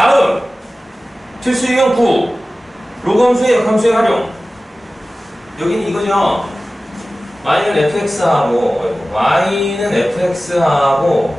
다음 필수 유형 9 로그 함수의 역함수의 활용. 여기는 이거죠. y는 fx하고 y는 fx하고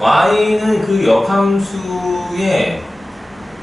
y는 그 역함수의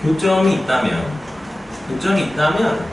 교점이 있다면 교점이 있다면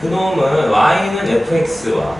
그놈은 y는 fx와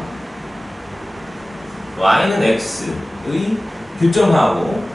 y는 x의 교점하고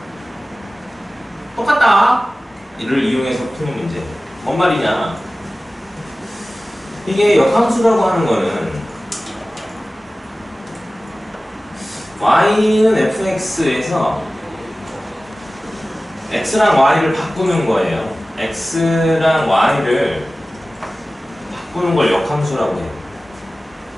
똑같다. 이를 이용해서 푸는 문제. 뭔 말이냐? 이게 역함수라고 하는 거는 y는 fx에서 x랑 y를 바꾸는 거예요. x랑 y를 바꾸는 걸 역함수라고 해요.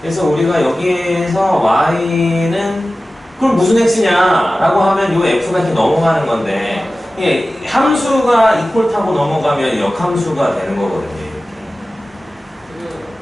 그래서 우리가 여기에서 y는 그럼 무슨 x냐 라고 하면 이 f가 이렇게 넘어가는 건데 이게 함수가 이퀄 타고 넘어가면 역함수가 되는 거거든요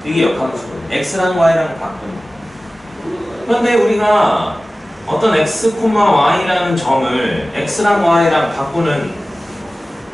이게. 역함수거든요. x랑 y랑 바꾸는 거. 그런데 우리가 어떤 x, y라는 점을 x랑 y랑 바꾸는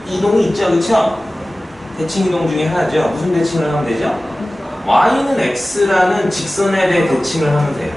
이동이 있죠 그쵸? 대칭 이동 중에 하나죠. 무슨 대칭을 하면 되죠? y는 x라는 직선에 대해 대칭을 하면 돼요.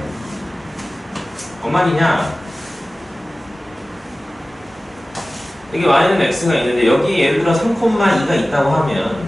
뭔 말이냐 여기 y는 x가 있는데 여기 예를 들어 3,2가 있다고 하면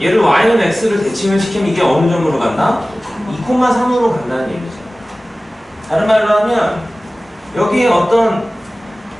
얘를 y는 x를 대칭을 시키면 이게 어느 점으로 간다? 2,3으로 간다는 얘기죠 다른 말로 하면 여기에 어떤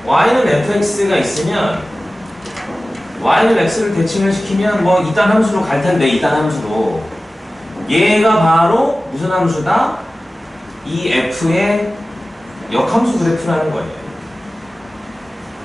y는 fx가 있으면 y는 x를 대칭을 시키면 뭐 이딴 함수로 갈 텐데 이딴 함수로 얘가 바로 무슨 함수다? 이 f의 역함수 그래프라는 거예요.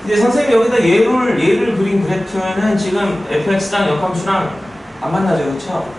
근데 선생님이 여기다 얘를 얘를 그린 그래프는 지금 fx랑 역함수랑 안 만나죠, 그렇죠?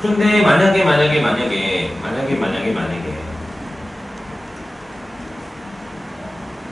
그런데 만약에 만약에 만약에 만약에 만약에 만약에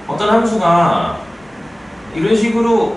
어떤 함수가 이런 식으로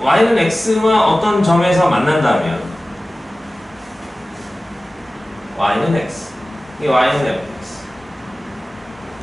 y는 x와 어떤 점에서 만난다면 y는 x 이 y는 fx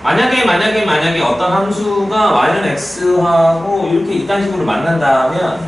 만약에 만약에 만약에 어떤 함수가 y는 x하고 이렇게 이딴 식으로 만난다면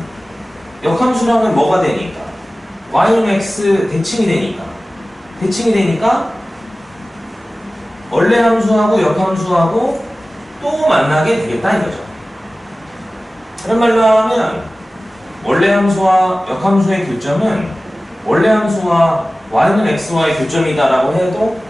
역함수라면 뭐가 되니까? y는 x 대칭이 되니까. 대칭이 되니까 원래 함수하고 역함수하고 또 만나게 되겠다 이거죠. 다른 말로 하면 원래 함수와 역함수의 교점은 원래 함수와 y는 x와의 교점이다라고 해도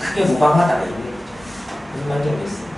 크게 무방하다 말인지 알겠어요?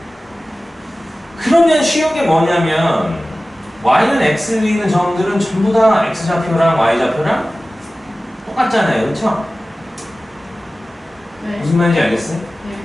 그러면 쉬운 게 뭐냐면 y는 x에 있는 점들은 전부 다 x좌표랑 y좌표랑 똑같잖아요. 그렇죠? 네. 무슨 말인지 알겠어요? 네.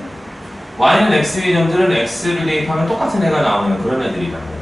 y는 x의 점들은 x를 대입하면 똑같은 애가 나오는 그런 애들이라는 거죠.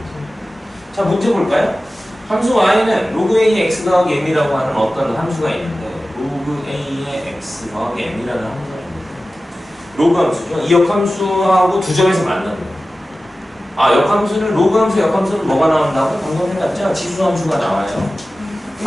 자, 문제 볼까요? 함수 y는 로그 a의 x 더하기 m이라고 하는 어떤 함수가 있는데 로그 a의 x 더하기 m이라는 함수가 로그 함수죠. 이 역함수하고 두 점에서 만나는 거예요. 아, 역함수는 로그 함수, 역함수는 뭐가 나온다고? 방금 생각했죠? 지수 함수가 나와요.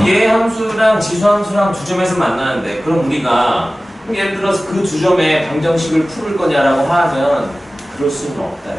얘 함수랑 지수 함수랑 두 점에서 만나는데 그럼 우리가 예를 들어서 그 두 점의 방정식을 풀을 거냐라고 하면 그럴 수는 없다.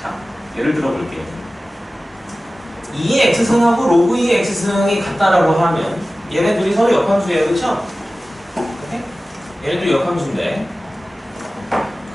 자, 예를 들어 볼게요. 2의 x승하고 로그 2의 x승이 같다라고 하면 얘네 둘이 서로 역함수예요. 그렇죠? 오케이? 얘네들이 역함수인데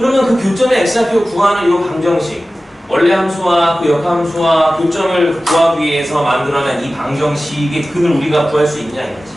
그러면 그 교점의 x좌표 구하는 이 방정식 원래 함수와 그 역함수와 교점을 구하기 위해서 만들어낸 이 방정식의 근을 우리가 구할 수 있냐 이거지.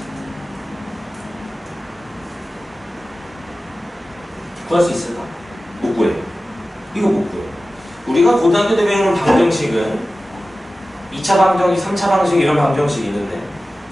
구할 수 있을까? 못 구해요. 이거 못 구해요. 우리가 고등학교 때 배우는 방정식은 2차 방정식, 3차 방정식 이런 방정식이 있는데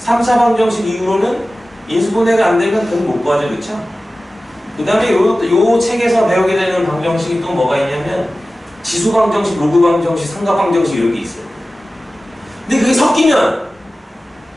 3차 방정식 이후로는 인수분해가 안 되면 그건 못 구하죠. 그렇죠? 그 다음에 요, 요 책에서 배우게 되는 방정식이 또 뭐가 있냐면 지수 방정식, 로그 방정식, 삼각 방정식 이런 게 있어요. 근데 그게 섞이면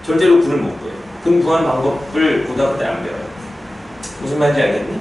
절대로 근을 못 구해요. 근 구하는 방법을 고등학교 때 안 배워요. 무슨 말인지 알겠니?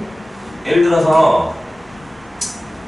예를 들어서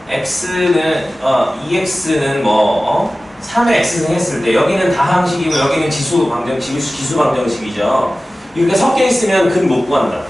x는 어 2x는 뭐 어? 3의 x승 했을 때 여기는 다항식이고 여기는 지수 방정식, 기수 방정식이죠. 이렇게 섞여 있으면 근 못 구한다.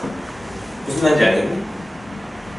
무슨 말인지 알겠니?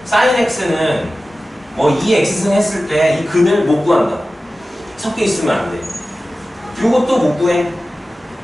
Sin x는 뭐 2x승 했을 때 이 근을 못 구한다. 섞여 있으면 안 돼. 요것도 못 구해.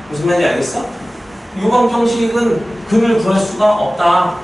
무슨 말인지 알겠어? 요 방정식은 근을 구할 수가 없다.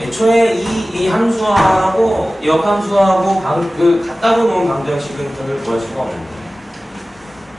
애초에 이, 이 함수하고 역함수하고 방, 그 갖다 놓은 방정식은 근을 구할 수가 없는데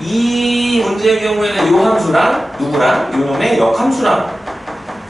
이 문제의 경우에는 요 함수랑 누구랑 요 놈의 역함수랑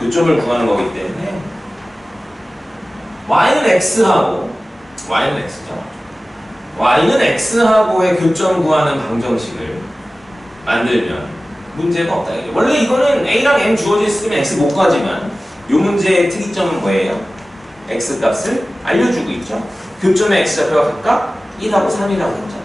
요점을 구하는 거기 때문에 y는 x하고 y는 x죠. y는 x하고의 교점 구하는 방정식을 만들면 문제가 없다. 원래 이거는 a랑 m 주어져 있으면 x 못 가지만 요 문제의 특이점은 뭐예요? x 값을 알려주고 있죠. 교점의 x 좌표가 각각 1하고 3이라고 했죠.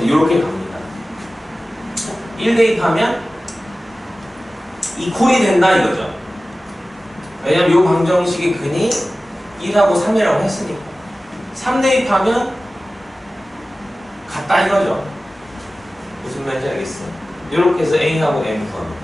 이렇게 갑니다. 1 대입하면 이콜이 된다 이거죠. 왜냐면 요 방정식의 근이 1하고 3이라고 했으니까. 3 대입하면 같다 이거죠. 무슨 말인지 알겠어? 이렇게 해서 A하고 M 구합니다.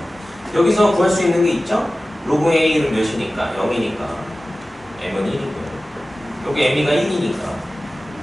여기서 구할 수 있는 게 있죠? 로그 A는 몇이니까? 0이니까 M은 1이고요. 여기 M이가 1이니까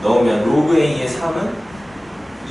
넣으면 로그 A의 3은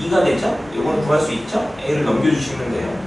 2가 되죠? 이건 구할 수 있죠? A를 넘겨주시면 돼요.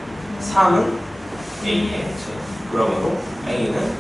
3은 A의. 그러므로 A는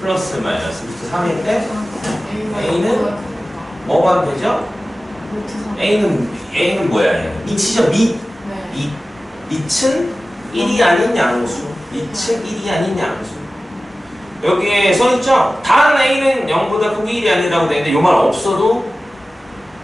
플러스 마이너스 루트 3인데 A는 뭐가 되죠? A는 A는 뭐야? 얘? 밑이죠? 밑. 네. 밑. 밑은 1이 아닌 양수. 밑은 1이 아닌 양수. 여기에 써있죠? 단 A는 0보다 크고 1이 아니라고 되는데 요 말 없어도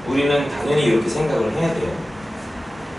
우리는 당연히 이렇게 생각을 해야 돼요.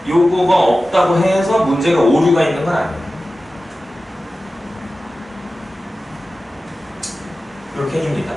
요거가 없다고 해서 문제가 오류가 있는 건 아니에요. 이렇게 해줍니다.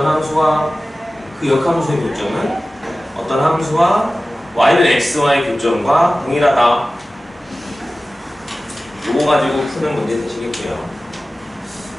자, 어떤 함수와 그 역함수의 교점은 어떤 함수와 y는 x와의 교점과 동일하다. 요거 가지고 푸는 문제 되시겠고요.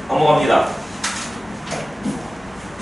넘어갑니다.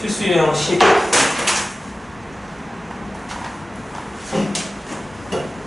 필수 유형 10.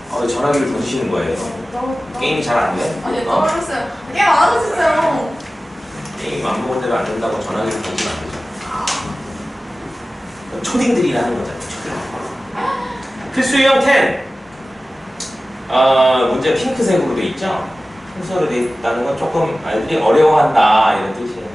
어, 전화기를 던지시는 거예요. 게임이 잘 안 돼? 아니 어? 떨어졌어요. 게임 안 하고 있었어요. 게임 안 먹은 대로 안 된다고 전화기를 던지면 안 되죠. 초딩들이라는 거잖아요. 필수 유형 10. 아, 문제 핑크색으로 돼 있죠? 순서로 돼 있다는 건 조금 아이들이 어려워한다 이런 뜻이에요.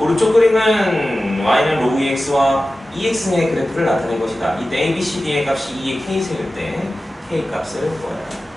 오른쪽 그림은 y는 로그 ex와 ex의 그래프를 나타낸 것이다. 이때 a, b, c, d의 값이 2의 k승일 때 k 값을 구해라.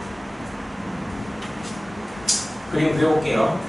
그림 그려볼게요.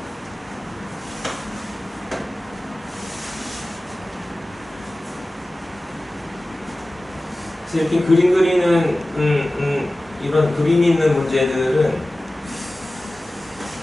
그래서 이렇게 그림 그리는 음, 음, 이런 그림 있는 문제들은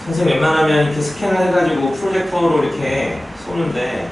선생님 웬만하면 이렇게 스캔을 해가지고 프로젝터로 이렇게 쏘는데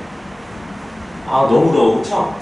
아 너무 더워 그쵸?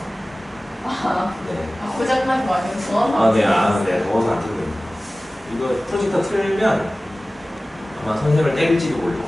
아, 네. 아, 고장난 거 아니에요? 좋아서. 아, 네, 아, 네, 더워서 안 있네. 이거 프로젝터 틀면 아마 선생님을 때릴지도 몰라.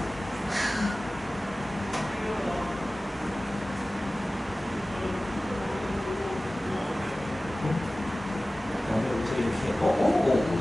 그다음에 여기서 이렇게, 어, 어, 어.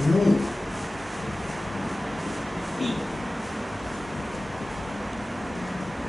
우. 이.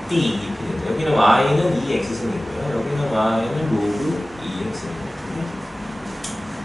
D 이렇게 되죠. 여기는 y는 2x승이고요. 여기는 y는 로그 2x승이거든요.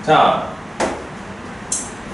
자,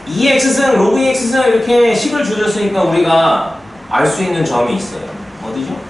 2x승, 로그 2x승 이렇게 식을 줄였으니까 우리가 알 수 있는 점이 있어요. 어디죠? 어,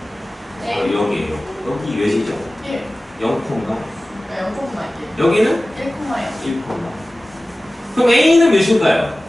네. 여기에요. 여기 몇이죠? 1. 0콤가? 네, 0,1. 여기는 1,0. 1콤가. 그럼 a는 몇일까요?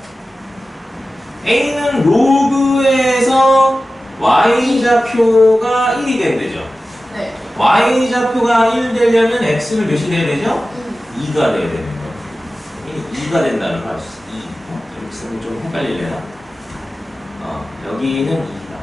a는 로그에서 y좌표가 1이 된대죠. 네. y좌표가 1 되려면 x를 몇이 돼야 되죠? 2. 2가 돼야 되는 거. 2가 된다는 걸 알 수 있어. 2. 어? 이렇게 쓰면 좀 헷갈리려나? 어, 여기는 2다.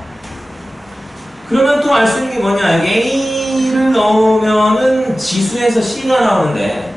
그러면 또 알 수 있는 게 뭐냐? 여기 a를 넣으면은 지수에서 c가 나오는데 네.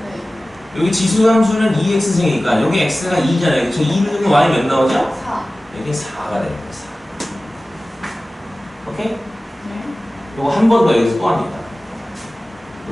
여기 지수 함수는 2x승이니까 여기 x가 2잖아요. 그쵸? 2를 넣으면 y 몇 나오죠? 4. 여기 4가 됩니다. 4. 오케이? 네. 요거 한 번 더 여기서 또 합니다.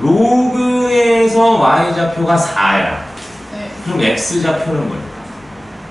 로그에서 y좌표가 4야. 네. 그럼 x좌표는 뭘까?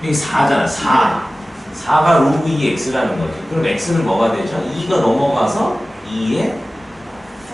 여기 4잖아, 4. 4가 로그 2x라는 거지. 그럼 x는 뭐가 되죠? 2가 넘어가서 2에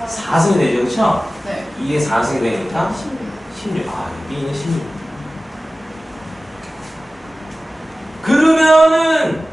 4승이 되죠, 그쵸? 네. 2에 4승이 되니까 16. 16. 아, B는 16. 그러면은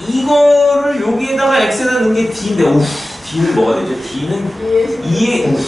이거를 여기에다가 X에다 넣은 게 D인데, 우 D는 뭐가 되죠? D는 이해 2에, 우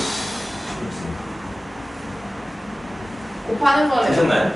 곱하는 거래요. 되셨나요?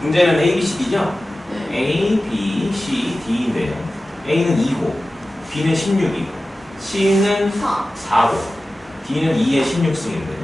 문제는 A, B, C, D죠? 네. A, B, C, D인데요. A는 2고, B는 16이고, C는 4. 4고, D는 2에 16승인데,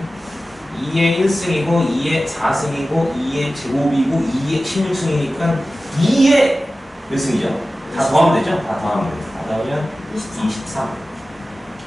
2에 1승이고, 2에 4승이고, 2에 제곱이고, 2에 16승이니까 2에 몇 승이죠? 다 더하면 되죠? 다 더하면 돼요. 다 더하면 23. 23.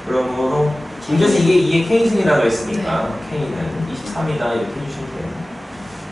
그러므로 문제에서 이게 2의 K승이라고 했으니까 K는 23이다 이렇게 해주시면 돼요.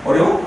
어려워?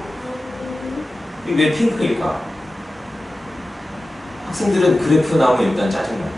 이게 왜 핑크일까? 학생들은 그래프 나오면 일단 짜증나요.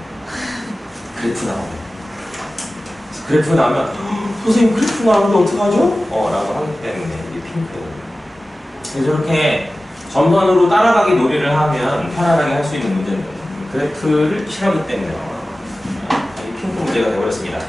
그래프 나오면. 그래프 나오면 "헉, 선생님 그래프 나오는데 어떡하죠? 어 라고 하기 때문에 이게. 그래서 이렇게 점선으로 따라가기 놀이를 하면 편안하게 할 수 있는 문제인데 그래프를 싫어하기 때문에 이 핑크 문제가 되어버렸습니다.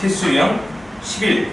필수 유형 11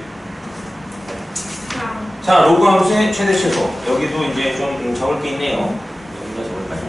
자, 로그 함수의 최대 최소. 여기도 이제 좀 적을 게 있네요. 여기다 적을까요?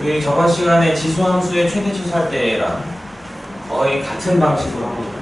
우리 저번 시간에 지수 함수의 최대 최소 할 때랑 거의 같은 방식으로 합니다.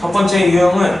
첫 번째 유형은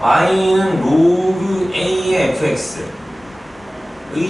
y는 로그 a의 fx의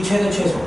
최대 최소.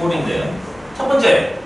꼴인데 첫 번째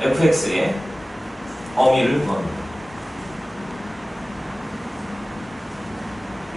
fx의 범위를 구합니다.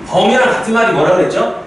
범위랑 같은 말이 뭐라 그랬죠?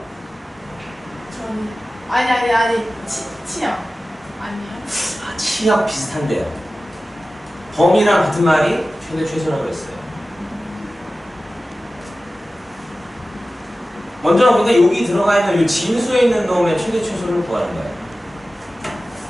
저는 아니 아니 아니 치 치요. 아니요. 아, 치역 비슷한데요. 범위랑 같은 말이 최대 최소라고 그랬어요. 먼저 근데 여기 들어가 있는 이 진수에 있는 놈의 최대 최소를 구하는 거예요.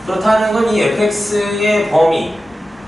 그렇다는 건 이 fx의 범위,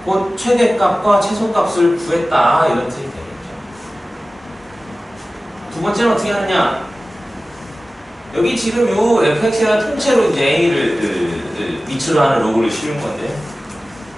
곧 최대값과 최소값을 구했다 이런 뜻이 되겠죠. 두 번째는 어떻게 하느냐? 여기 지금 요 fx가 통째로 이제 a를 그, 그 밑으로 하는 로그를 씌운 건데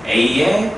a의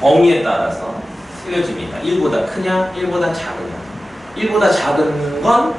범위에 따라서 틀려집니다. 1보다 크냐, 1보다 작으냐. 1보다 작은 건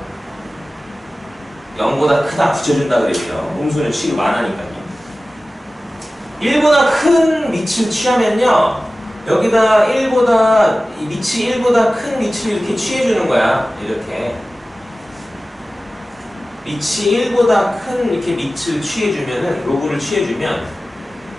0보다 크다 붙여준다 그랬죠. 음수는 안 하니까요. 1보다 큰 밑을 취하면요. 여기다 1보다, 이 밑이 1보다 큰 밑을 이렇게 취해주는 거야. 이렇게. 밑이 1보다 큰 이렇게 밑을 취해주면은, 로그를 취해주면,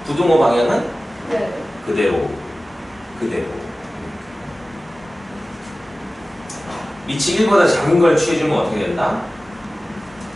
부등호 방향은 네. 그대로, 그대로. 밑이 1보다 작은 걸 취해주면 어떻게 된다?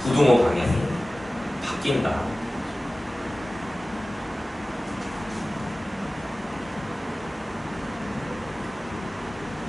부등호 방향이 바뀐다.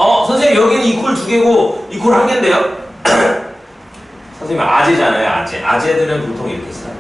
어, 선생님 여기는 이퀄 두 개고 이퀄 한 개인데요? 선생님 아재잖아요, 아재. 아재들은 보통 이렇게 써요.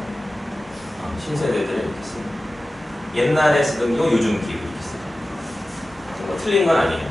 어, 신세대들은 이렇게 써요. 옛날에 쓰던 거 요즘 기록 이렇게 써요. 뭐 틀린 건 아니에요.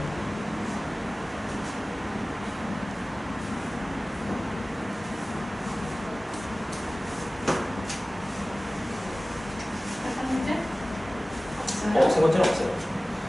어, 세 번째는 없어요.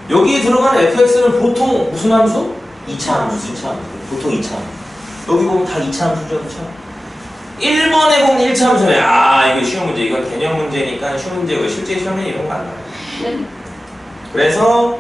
여기에 들어가는 fx는 보통 무슨 함수? 2차 함수, 2차 함수. 보통 2차 함수. 여기 보면 다 2차 함수죠, 그쵸? 1번에 보면 1차 함수네. 아, 이게 쉬운 문제. 이건 개념 문제니까 쉬운 문제고, 실제 시험에 이런 거 안 나와요. 그래서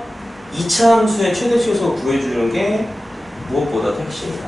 2차 함수의 최대 최소 구해주는 게 무엇보다도 핵심이다.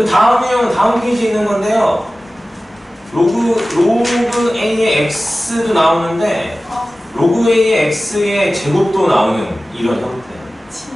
그 다음 유형은 다음 페이지에 있는 건데요. 로그, 로그 A의 X도 나오는데, 어, 로그 A의 X의 제곱도 나오는 이런 형태. 치.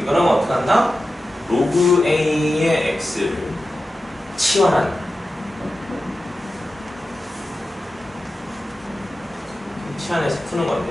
이거는 어떻게 한다? 로그 A의 X를 치환한다. 치환해서 푸는 건데.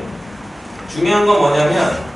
중요한 건 뭐냐면,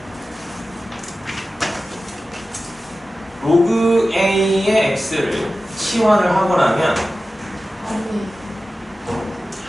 로그 A의 X를 치환을 하고 나면,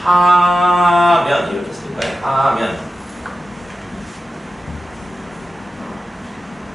하면 이렇게 쓸까요? 하면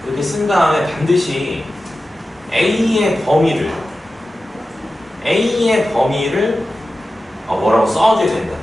이렇게 쓴 다음에 반드시 A의 범위를 A의 범위를 어, 뭐라고 써줘야 된다.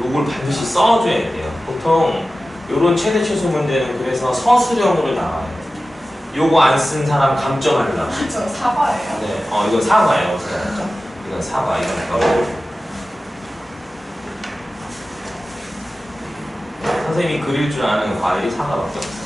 요걸 반드시 써줘야 돼요. 보통 요런 최대 최소 문제는 그래서 서술형으로 나와요. 요거 안 쓴 사람 감점한다. 저 사과예요. 네, 어 이거 사과예요. 그렇죠? 이건 사과, 이건 거. 선생님이 그릴 줄 아는 과일이 사과밖에 없어요.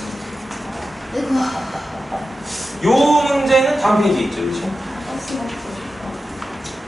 요 문제는 다음 페이지 있죠, 그렇죠?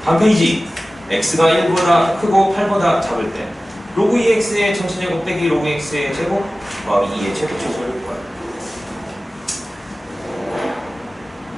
다음 페이지 x가 1보다 크고 8보다 작을 때 로그 2x의 전체 제곱 빼기 로그 x의 제곱 더하기 2의 최고 최소를 구하라.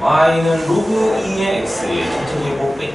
y는 로그 2의 x의 전체 제곱 빼기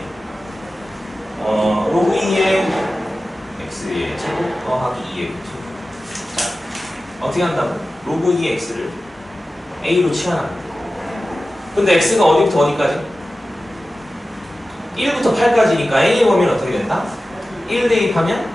어, 로그 2의 x의 제곱 더하기 2의 제곱 자, 어떻게 한다고? 로그 2의 x를 a로 치환합니다. 근데 x가 어디부터 어디까지? 1부터 8까지니까 a의 범위는 어떻게 된다? 1 대입하면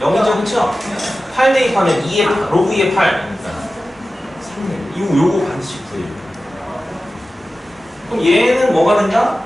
0이죠, 그쵸? 8 대입하면 2의 8, 로그 2의 8. 그러니까 3네. 이거 요거 반드시 구해요. 그럼 얘는 뭐가 된다?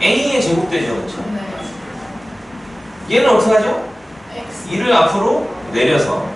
a의 제곱되죠, 그쵸? 네. 얘는 어떻게 하죠? X. 2를 앞으로 내려서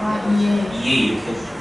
아, 이해. 2에 이렇게 해주죠.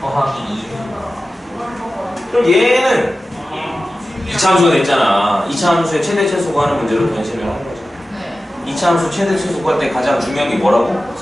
더하기 2. 그럼 얘는 2차 함수가 됐잖아. 2차 함수의 최대 최소 구하는 문제로 변신을 한 거죠. 네. 2차 함수 최대 최소 구할 때 가장 중요한 게 뭐라고?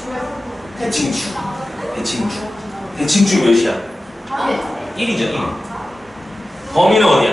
대칭축. 대칭축. 대칭축 몇이야? 1. 1이죠, 1. 범위는 어디야?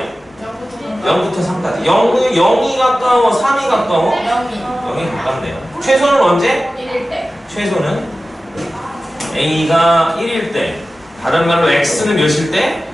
0부터 0부터 3까지. 0은 0이 가까워, 3이 가까워? 0이. 0이 가깝네요. 최소는 언제? 1일 때. 최소는 a가 1일 때 다른 말로 x는 몇일 때?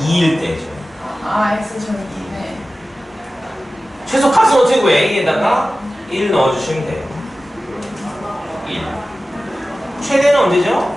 2일 때죠. 아, X 저기. 네. 최소 값은 어떻게 구해? a에다가 1 넣어주시면 돼요. 1. 최대는 언제죠?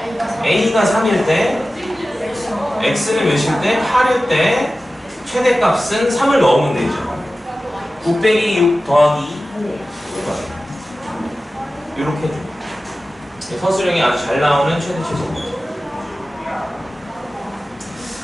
A가 3. a가 3일 때 x는 몇일 때? 8일 때 최대값은 3을 넣으면 되죠. 9 빼기 6 더하기 2 이렇게 해줍니다. 서술형이 아주 잘 나오는 최대 최소입니다.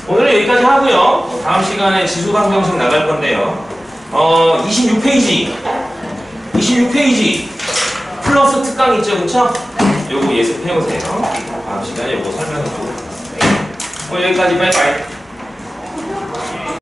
오늘은 여기까지 하고요. 다음 시간에 지수방정식 나갈 건데요. 어, 26페이지. 26페이지. 플러스 특강 있죠, 그쵸? 요거 예습해오세요. 다음 시간에 요거 설명해주고. 오늘 여기까지 빠이빠이.